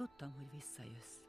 Tudtam, hogy visszajössz,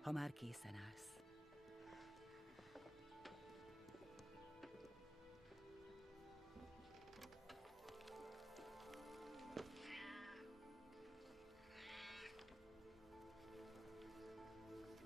ha már készen állsz.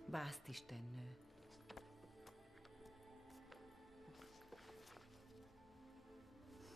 Bászt istennő.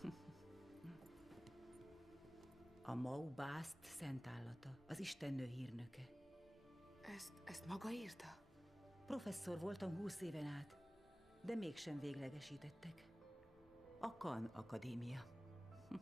A Mau Bászt szent állata, az istennő hírnöke. Ezt, ezt maga írta? Professzor voltam húsz éven át, de mégsem véglegesítettek. A Kan Akadémia.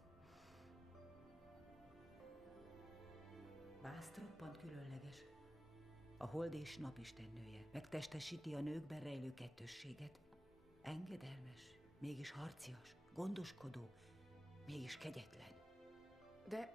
Bászt roppant különleges. A hold és napistennője megtestesíti a nőkben rejlő kettősséget. Engedelmes, mégis harcias, gondoskodó, mégis kegyetlen. De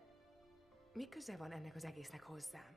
mi köze van ennek az egésznek hozzám?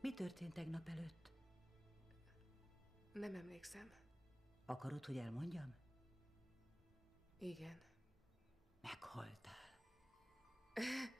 Mi történt tegnap előtt? Nem emlékszem. Akarod, hogy elmondjam? Igen. Meghaltál.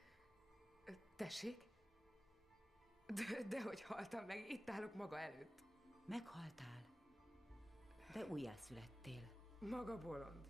Tessék? De, de hogy haltam meg, itt állok maga előtt. Meghaltál, de újjászülettél. Maga bolond.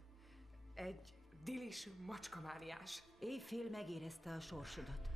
Egy dilis macskamániás. Éjfél megérezte a sorsodat.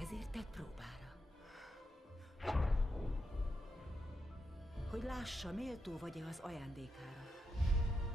Ezért tett próbára. Lássa, méltó vagy-e az ajándékára.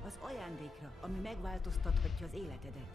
Az ajándékra, ami megváltoztathatja az életedet,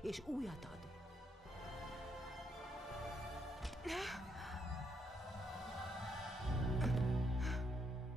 és újat ad.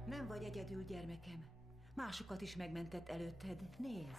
Nem vagy egyedül, gyermekem. Másokat is megmentett előtted. Nézd!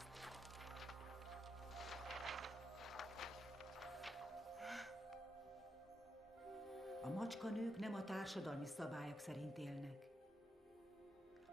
A macskanők nem a társadalmi szabályok szerint élnek.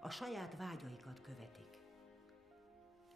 A saját vágyaikat követik.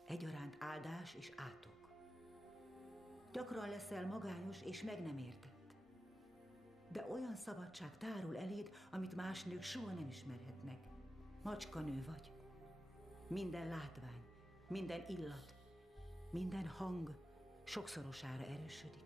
Egyaránt áldás és átok. Gyakran leszel magányos és meg nem értett. De olyan szabadság tárul eléd, amit más nők soha nem ismerhetnek. Macskanő vagy. Minden látvány, minden illat, minden hang sokszorosára erősödik.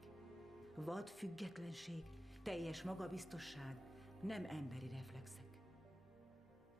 Vad függetlenség, teljes magabiztosság, nem emberi reflexek.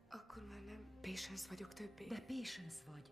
Akkor már nem Patience vagyok többé. De patience vagy.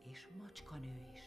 És macskanő is.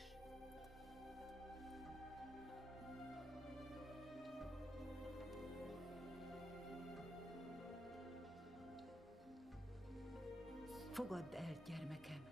Fogadd el, gyermekem.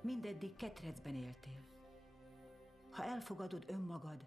Mindeddig ketrecben éltél. Ha elfogadod önmagad,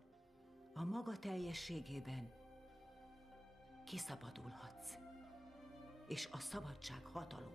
a maga teljességében kiszabadulhatsz. És a szabadság hatalom.